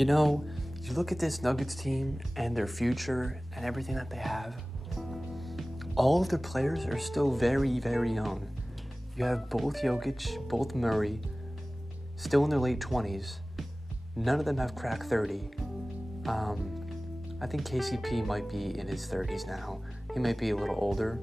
you know, you look at this Nuggets team and their future and everything that they have, all of their players are still very, very young. You have both Jokic, both Murray, still in their late 20s. None of them have cracked 30. Um, I think KCP might be in his 30s now. He might be a little older.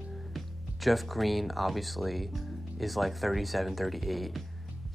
Jeff Green, obviously, is like 37, 38.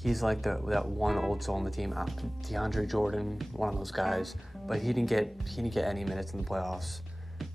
He's like the, that one old soul on the team, uh, DeAndre Jordan, one of those guys. But he didn't get he didn't get any minutes in the playoffs.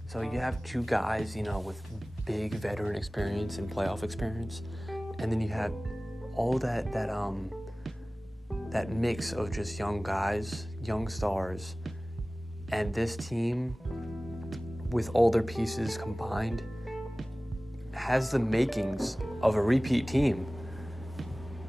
So you have two guys, you know, with big veteran experience and playoff experience, and then you have all that that um that mix of just young guys, young stars, and this team with all their pieces combined has the makings of a repeat team.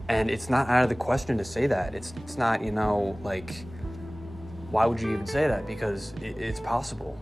And it's not out of the question to say that. It's it's not, you know, like why would you even say that? Because it, it's possible.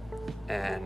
And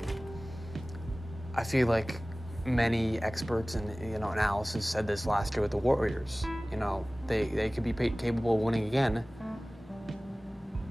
I feel like many experts and you know analysis said this last year with the Warriors. You know, they they could be capable of winning again.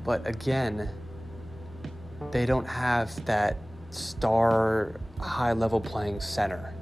But again, they don't have that star high level playing center.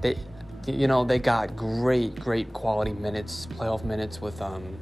They you know, they got great great quality minutes, playoff minutes with um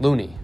Looney.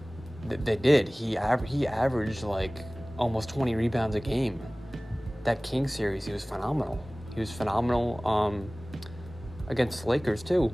They did. He aver- he averaged like almost 20 rebounds a game. That King series, he was phenomenal. He was phenomenal um, against the Lakers too.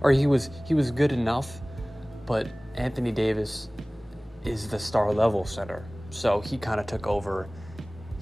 Or he was he was good enough, but Anthony Davis is the star level center. So he kind of took over.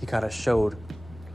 He kind of showed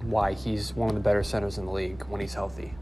why he's one of the better centers in the league when he's healthy.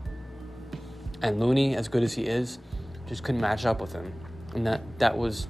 And Looney, as good as he is, just couldn't match up with him. And that, that was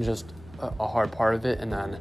just a, a hard part of it. And then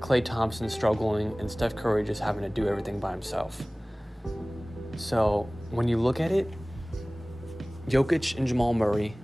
Klay Thompson struggling and Steph Curry just having to do everything by himself. So when you look at it, Jokic and Jamal Murray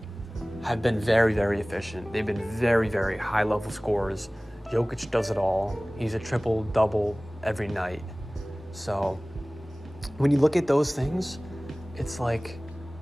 have been very, very efficient. They've been very, very high level scorers. Jokic does it all. He's a triple double every night. So when you look at those things, it's like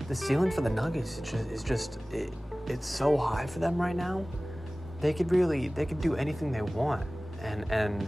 the ceiling for the Nuggets is just, is just it, it's so high for them right now. They could really they could do anything they want, and and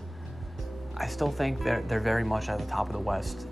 I still think they're they're very much at the top of the West,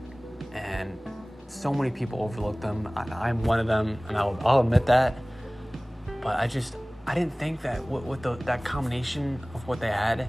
and so many people overlook them. I, I'm one of them, and I'll, I'll admit that. But I just I didn't think that with, with the, that combination of what they had,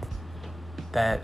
that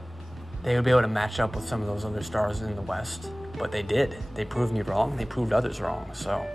they would be able to match up with some of those other stars in the West. But they did. They proved me wrong. They proved others wrong. So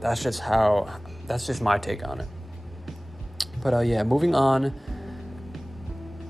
that's just how. That's just my take on it. But uh, yeah, moving on.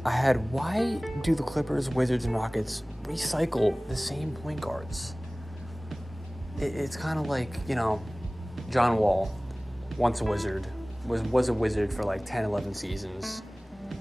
I had why do the Clippers, Wizards, and Rockets recycle the same point guards? It, it's kind of like you know, John Wall, once a Wizard, was was a wizard for like 10, 11 seasons.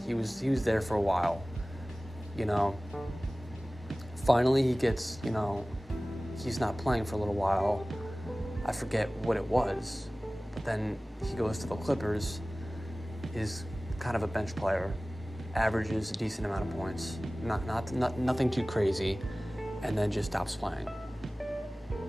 He was he was there for a while. You know. Finally, he gets you know, he's not playing for a little while. I forget what it was, but then he goes to the Clippers. Is kind of a bench player, averages a decent amount of points, not not, not nothing too crazy, and then just stops playing.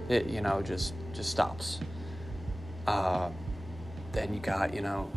It you know just just stops. Uh, then you got, you know,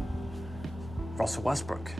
Russell Westbrook.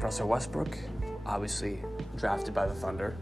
Russell Westbrook, obviously drafted by the Thunder,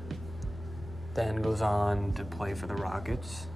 then goes on to play for the Rockets,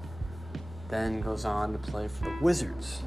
then goes on to play for the Wizards.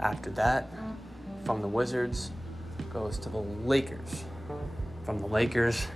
After that, from the Wizards, goes to the Lakers. From the Lakers,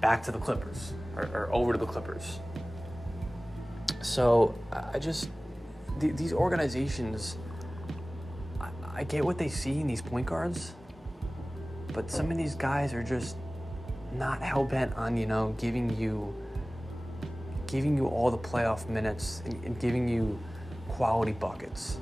back to the Clippers, or, or over to the Clippers. So I just, th- these organizations, I get what they see in these point guards, but some of these guys are just not hell bent on you know giving you giving you all the playoff minutes and, giving you quality buckets.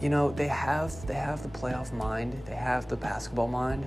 You know they have they have the playoff mind, they have the basketball mind,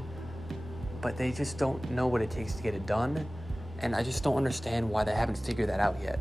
but they just don't know what it takes to get it done, and I just don't understand why they haven't figured that out yet.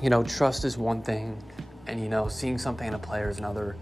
You know, trust is one thing and you know seeing something in a player is another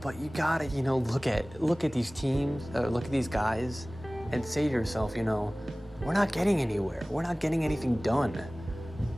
but you gotta you know look at look at these teams uh, look at these guys and say to yourself you know we're not getting anywhere we're not getting anything done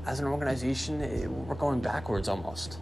as an organization it, we're going backwards almost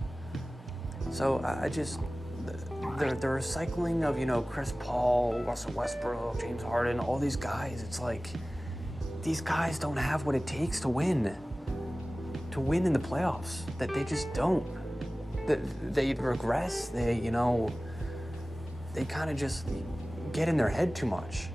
so i just the, the recycling of, you know, Chris Paul, Russell Westbrook, James Harden, all these guys, it's like these guys don't have what it takes to win. To win in the playoffs. That they just don't. They, they regress. They, you know, they kind of just get in their head too much.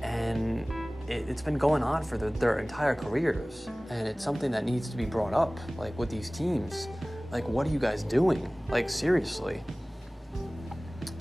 And it, has been going on for the, their entire careers. And it's something that needs to be brought up, like with these teams. Like, what are you guys doing? Like, seriously.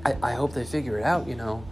I, I hope they figure it out, you know.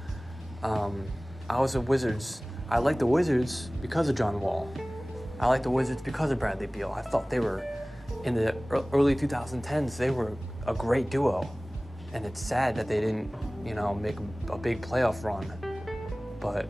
Um, I was a Wizards. I like the Wizards because of John Wall. I like the Wizards because of Bradley Beal. I thought they were, in the early 2010s, they were a great duo. And it's sad that they didn't, you know, make a big playoff run. But,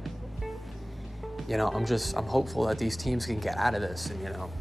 you know, I'm just, I'm hopeful that these teams can get out of this and, you know,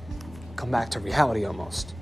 come back to reality almost.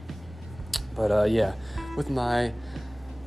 But, uh, yeah, with my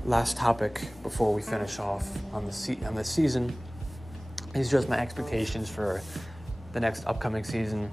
last topic before we finish off on the se- on the season is just my expectations for the next upcoming season.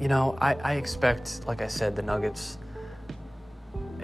You know, I, I expect, like I said, the Nuggets,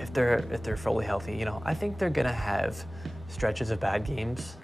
if they're if they're fully healthy, you know, I think they're gonna have stretches of bad games.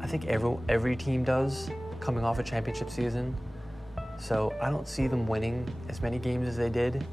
I think every every team does coming off a championship season. So I don't see them winning as many games as they did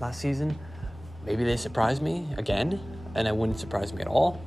last season. Maybe they surprise me again and it wouldn't surprise me at all.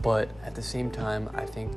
But at the same time, I think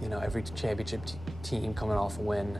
you know every championship t- team coming off a win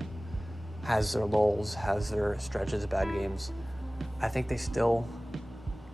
has their lulls, has their stretches of bad games. I think they still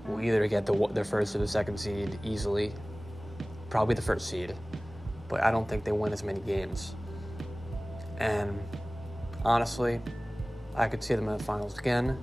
will either get the the first or the second seed easily, probably the first seed, but I don't think they win as many games. And honestly, I could see them in the finals again.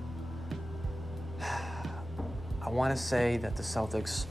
I want to say that the Celtics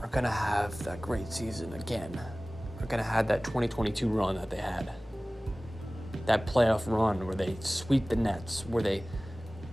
are going to have that great season again. Are going to have that 2022 run that they had. That playoff run where they sweep the Nets, where they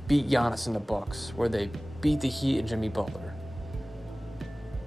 beat Giannis in the Bucks, where they beat the Heat and Jimmy Butler.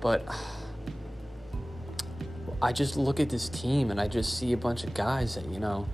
But I just look at this team and I just see a bunch of guys that, you know,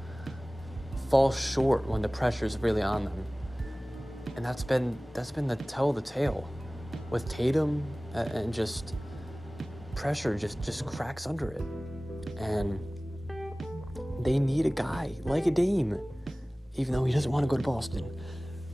fall short when the pressure's really on them. And that's been that's been the tell the tale with Tatum and just pressure just just cracks under it. And they need a guy like a Dame, even though he doesn't want to go to Boston,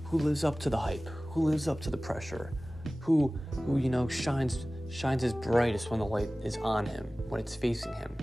who lives up to the hype, who lives up to the pressure, who who you know shines shines his brightest when the light is on him, when it's facing him.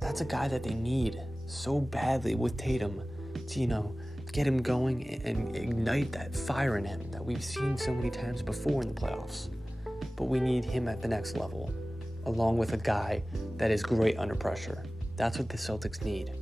That's a guy that they need so badly with Tatum to you know get him going and ignite that fire in him that we've seen so many times before in the playoffs. But we need him at the next level, along with a guy that is great under pressure. That's what the Celtics need.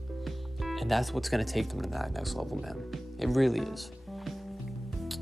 And that's what's going to take them to that next level, man. It really is.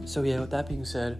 So, yeah, with that being said,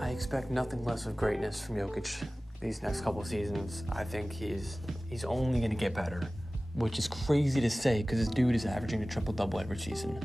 I expect nothing less of greatness from Jokic these next couple seasons. I think he's he's only going to get better which is crazy to say because this dude is averaging a triple double every season.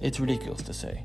It's ridiculous to say,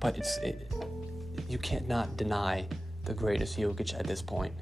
but it's it, you can't not deny the greatest Jokic at this point.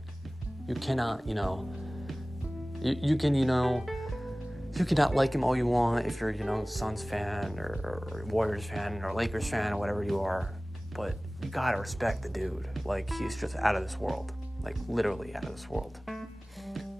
You cannot, you know, you, you can, you know, you cannot like him all you want if you're, you know, Suns fan or, or Warriors fan or Lakers fan or whatever you are, but you gotta respect the dude. Like he's just out of this world, like literally out of this world.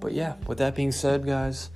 But yeah, with that being said, guys.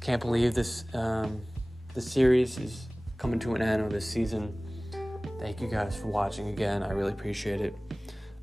Can't believe this um, this series is coming to an end of this season. Thank you guys for watching again. I really appreciate it.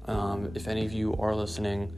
Um, if any of you are listening,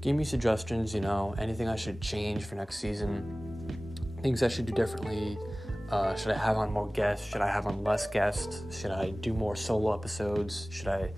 give me suggestions. You know, anything I should change for next season, things I should do differently. Uh, should I have on more guests? Should I have on less guests? Should I do more solo episodes? Should I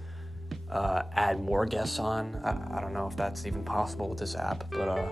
uh, add more guests on? I, I, don't know if that's even possible with this app, but uh,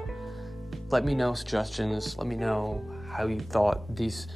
let me know suggestions. Let me know how you thought these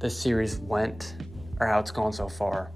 this series went or how it's gone so far.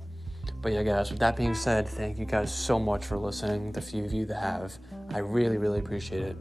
But yeah, guys, with that being said, thank you guys so much for listening. The few of you that have, I really, really appreciate it.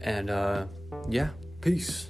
And uh, yeah, peace.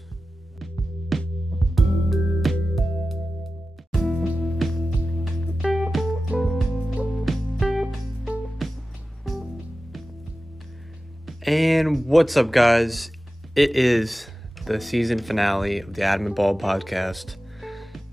And what's up, guys? It is the season finale of the Adam and Ball podcast.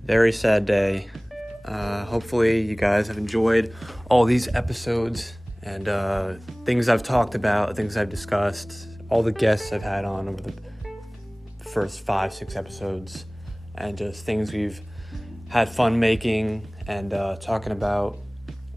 Very sad day. Uh, hopefully, you guys have enjoyed all these episodes and uh, things I've talked about, things I've discussed, all the guests I've had on over the first five, six episodes, and just things we've had fun making and uh, talking about.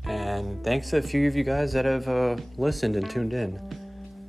And thanks to a few of you guys that have uh, listened and tuned in.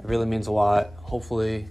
It really means a lot. Hopefully,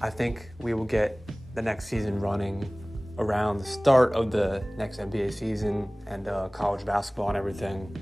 I think we will get the next season running around the start of the next NBA season and uh, college basketball and everything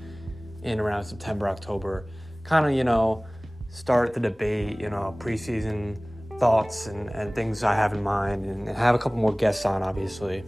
in around September, October. Kind of, you know, start the debate, you know, preseason thoughts and, and things I have in mind, and have a couple more guests on, obviously.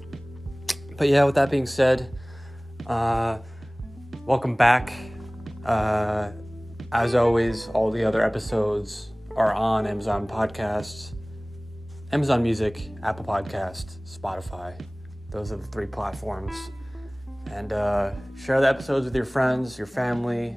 But yeah, with that being said, uh, welcome back. Uh, as always, all the other episodes are on Amazon Podcasts, Amazon Music, Apple Podcast, Spotify. Those are the three platforms. And uh, share the episodes with your friends, your family.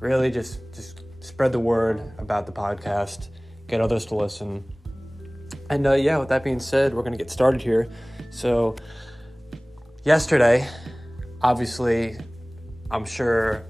Really, just just spread the word about the podcast. Get others to listen. And uh, yeah, with that being said, we're gonna get started here. So, yesterday, obviously, I'm sure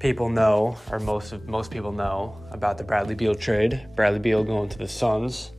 people know, or most of most people know, about the Bradley Beal trade. Bradley Beal going to the Suns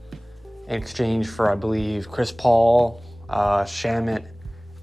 in exchange for, I believe, Chris Paul, uh, Shamet,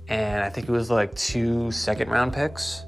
and I think it was like two second round picks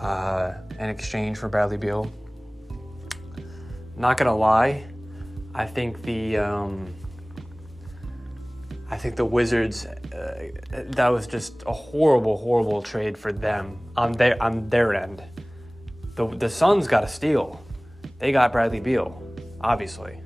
uh, in exchange for Bradley Beal. Not gonna lie, I think the um, I think the Wizards uh, that was just a horrible, horrible trade for them on their on their end. The the Suns got a steal. They got Bradley Beal, obviously.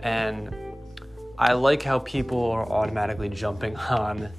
And I like how people are automatically jumping on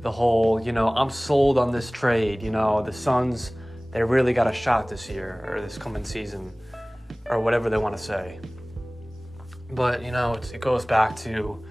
the whole, you know, I'm sold on this trade. You know, the Suns, they really got a shot this year or this coming season or whatever they want to say. But, you know, it goes back to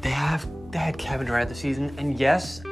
they have they had Kevin Durant this season, and yes,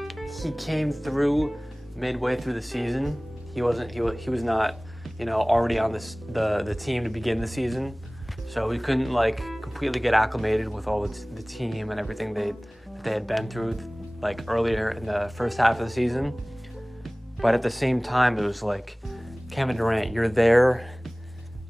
he came through midway through the season. He wasn't he was, he was not, you know, already on this the the team to begin the season. So we couldn't like completely get acclimated with all the, the team and everything they they had been through like earlier in the first half of the season. But at the same time, it was like Kevin Durant, you're there,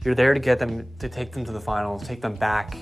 you're there to get them to take them to the finals, take them back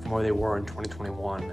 from where they were in 2021.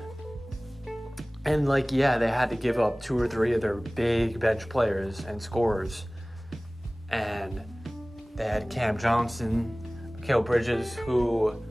And like, yeah, they had to give up two or three of their big bench players and scorers, and they had Cam Johnson, Mikal Bridges, who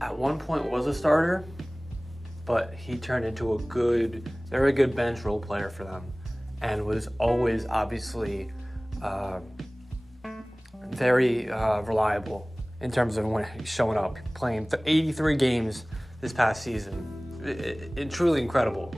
at one point was a starter, but he turned into a good, very good bench role player for them, and was always obviously uh, very uh, reliable in terms of when he's showing up, playing 83 games this past season. It, it, truly incredible.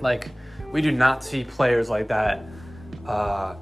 Like we do not see players like that uh,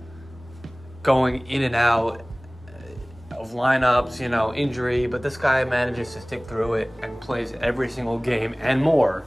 going in and out uh, of lineups, you know, injury, but this guy manages to stick through it and plays every single game and more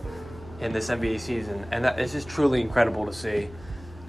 in this NBA season. And that is just truly incredible to see.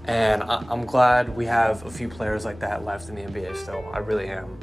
And I, am glad we have a few players like that left in the NBA still. I really am.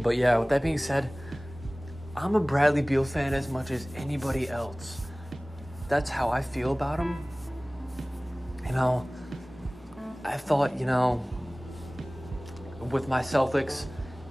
But yeah, with that being said, I'm a Bradley Beal fan as much as anybody else. That's how I feel about him. You know, I thought, you know, with my Celtics,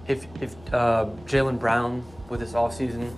if if uh, Jaylen Brown with this offseason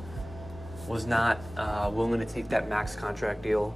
was not uh, willing to take that max contract deal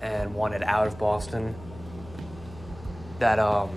and wanted out of Boston, that um,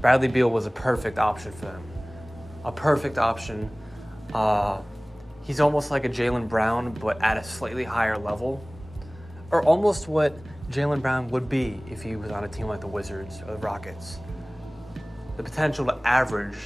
Bradley Beal was a perfect option for them. A perfect option. Uh, he's almost like a Jaylen Brown, but at a slightly higher level, or almost what Jaylen Brown would be if he was on a team like the Wizards or the Rockets the potential to average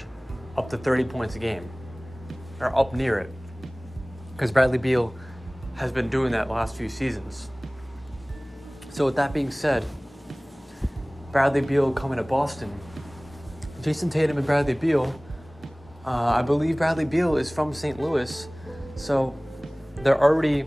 up to 30 points a game or up near it. Because Bradley Beal has been doing that last few seasons. So, with that being said, Bradley Beal coming to Boston, Jayson Tatum and Bradley Beal, uh, I believe Bradley Beal is from St. Louis, so they're already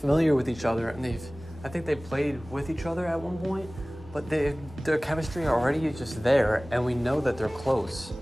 familiar with each other, and they've, I think they played with each other at one point but they, their chemistry already is just there, and we know that they're close.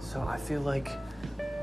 So I feel like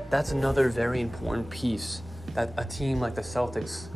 that's another very important piece that a team like the Celtics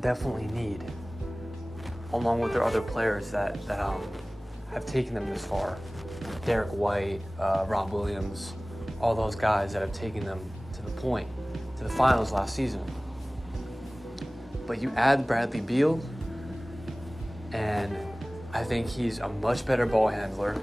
definitely need, along with their other players that, that um, have taken them this far. Derrick White, uh, Rob Williams, all those guys that have taken them to the point, to the finals last season. But you add Bradley Beal, and I think he's a much better ball handler.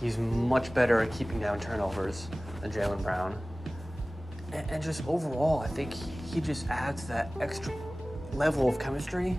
He's much better at keeping down turnovers than Jaylen Brown. And, and just overall, I think he just adds that extra level of chemistry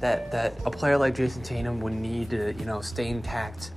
that that a player like Jayson Tatum would need to, you know, stay intact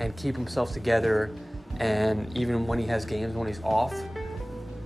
and keep himself together. And even when he has games when he's off,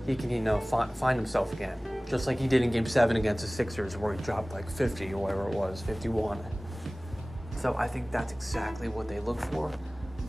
he can, you know, find, find himself again. Just like he did in Game Seven against the Sixers, where he dropped like 50 or whatever it was, 51. So I think that's exactly what they look for.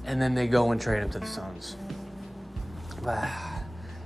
And then they go and trade him to the Suns.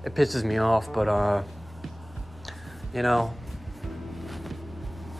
It pisses me off, but uh, you know,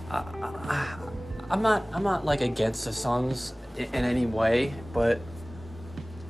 I, I, I'm not I'm not like against the Suns in, any way, but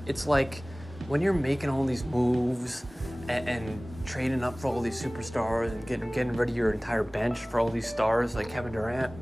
it's like when you're making all these moves and, and trading up for all these superstars and getting getting rid of your entire bench for all these stars like Kevin Durant.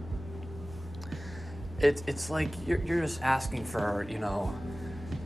It's it's like you're you're just asking for you know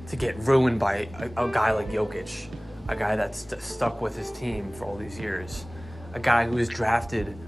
to get ruined by a, a guy like Jokic, a guy that's st- stuck with his team for all these years, a guy who was drafted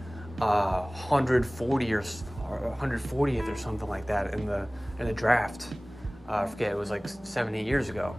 uh, 140 or 140th or something like that in the in the draft. Uh, I forget it was like 70 years ago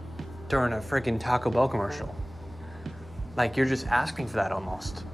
during a freaking Taco Bell commercial. Like you're just asking for that almost.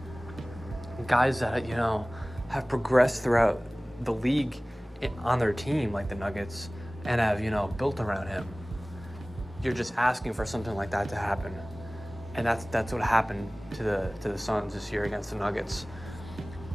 Guys that you know have progressed throughout the league on their team, like the Nuggets, and have you know built around him. You're just asking for something like that to happen, and that's that's what happened to the to the Suns this year against the Nuggets.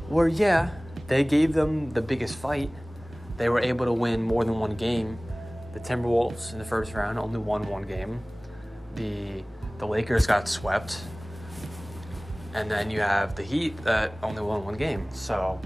Where yeah, they gave them the biggest fight. They were able to win more than one game. The Timberwolves in the first round only won one game. The the Lakers got swept. And then you have the Heat that only won one game. So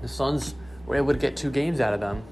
the Suns were able to get two games out of them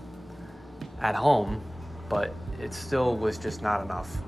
at home, but it still was just not enough.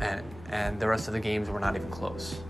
And and the rest of the games were not even close.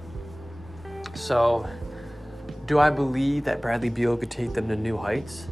So do I believe that Bradley Beal could take them to new heights?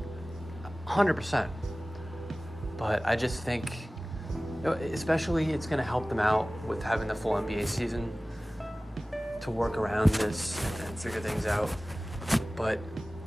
100%. But I just think, especially, it's going to help them out with having the full NBA season to work around this and figure things out. But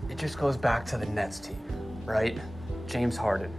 it just goes back to the Nets team, right? James Harden,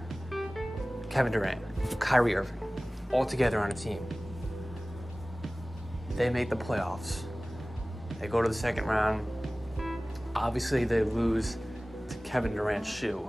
Kevin Durant, Kyrie Irving, all together on a team. They make the playoffs. They go to the second round obviously they lose to Kevin Durant's shoe.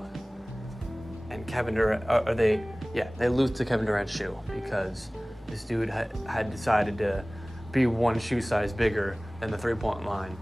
And Kevin Durant, uh, or they, yeah, they lose to Kevin Durant's shoe because this dude had, had decided to be one shoe size bigger than the three point line.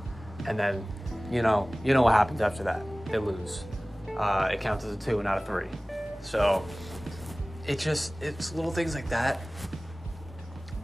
And then, you know, you know what happens after that. They lose. Uh, it counts as a two, and not a three. So it just, it's little things like that.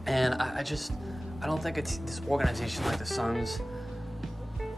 And I, I just, I don't think it's this organization like the Suns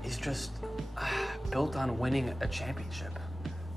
is just built on winning a championship.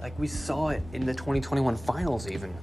Like we saw it in the 2021 finals even.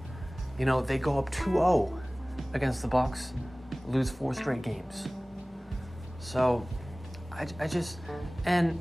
You know, they go up 2-0 against the Bucks, lose four straight games. So, I, I just and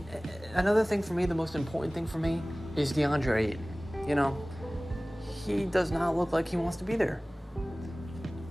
another thing for me, the most important thing for me is DeAndre Ayton. You know, he does not look like he wants to be there.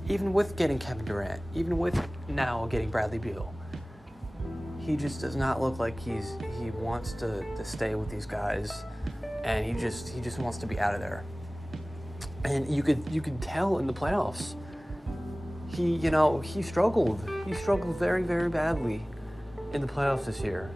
Even with getting Kevin Durant, even with now getting Bradley Beal he just does not look like he's he wants to, to stay with these guys. And he just he just wants to be out of there. And you could you could tell in the playoffs he you know he struggled. He struggled very very badly in the playoffs this year.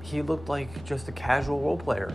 He looked like just a casual role player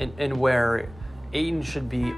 and, and where Ayton should be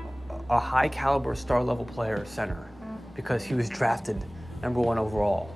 a high caliber star level player center because he was drafted number one overall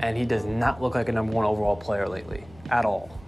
and he does not look like a number one overall player lately at all.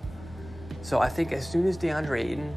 So I think as soon as DeAndre Ayton,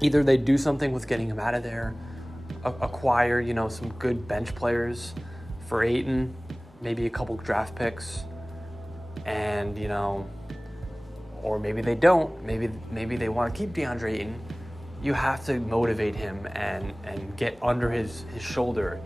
either they do something with getting him out of there, acquire you know some good bench players for Ayton, maybe a couple draft picks, and you know, or maybe they don't. Maybe maybe they want to keep DeAndre Ayton. You have to motivate him and and get under his his shoulder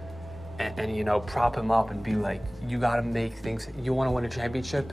and, and, you know prop him up and be like you got to make things you want to win a championship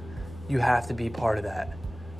you have to be part of that.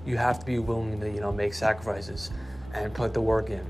You have to be willing to you know make sacrifices and put the work in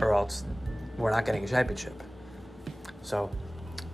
or else we're not getting a championship. So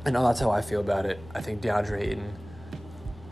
I know that's how I feel about it. I think DeAndre Ayton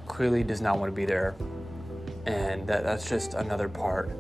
clearly does not want to be there, and that, that's just another part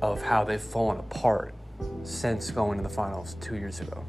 of how they've fallen apart since going to the finals two years ago.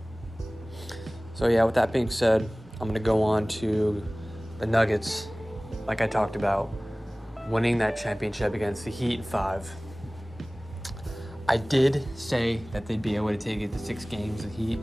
So, yeah, with that being said, I'm going to go on to the Nuggets, like I talked about, winning that championship against the Heat in five. I did say that they'd be able to take it to six games, the Heat.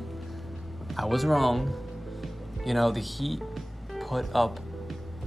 I was wrong. You know, the Heat put up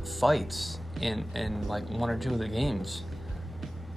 fights in, in like one or two of the games.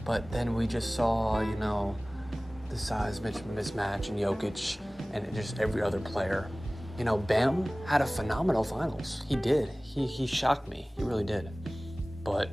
But then we just saw, you know, the size mismatch and Jokic and just every other player. You know, Bam had a phenomenal finals. He did. He he shocked me. He really did. But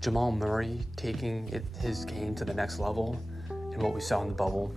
Jamal Murray taking it, his game to the next level and what we saw in the bubble,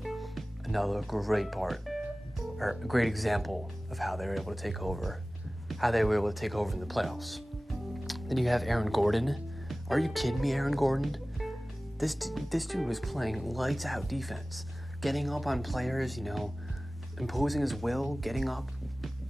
another great part or a great example of how they were able to take over, how they were able to take over in the playoffs. Then you have Aaron Gordon are you kidding me, Aaron Gordon? This this dude was playing lights out defense, getting up on players, you know, imposing his will, getting up,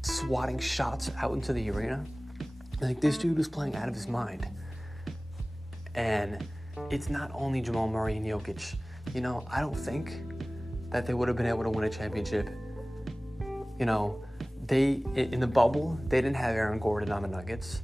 swatting shots out into the arena. Like this dude was playing out of his mind. And it's not only Jamal Murray and Jokic. You know, I don't think that they would have been able to win a championship. You know, they in the bubble they didn't have Aaron Gordon on the Nuggets.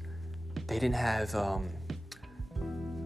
They didn't have um,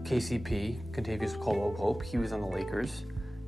KCP, Kentavious Caldwell Pope, he was on the Lakers.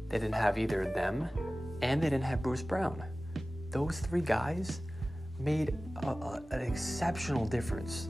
They didn't have either of them, and they didn't have Bruce Brown. Those three guys made a, a, an exceptional difference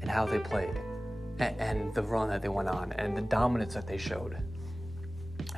in how they played and, and the run that they went on and the dominance that they showed.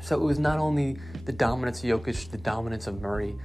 So it was not only the dominance of Jokic, the dominance of Murray,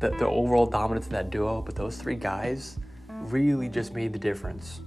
the, the overall dominance of that duo, but those three guys really just made the difference.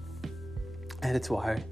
And it's why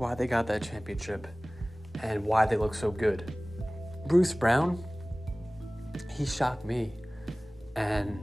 why they got that championship and why they look so good. Bruce Brown, he shocked me. And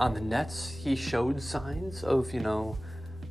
on the Nets, he showed signs of, you know,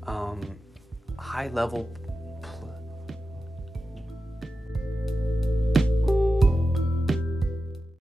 um, high level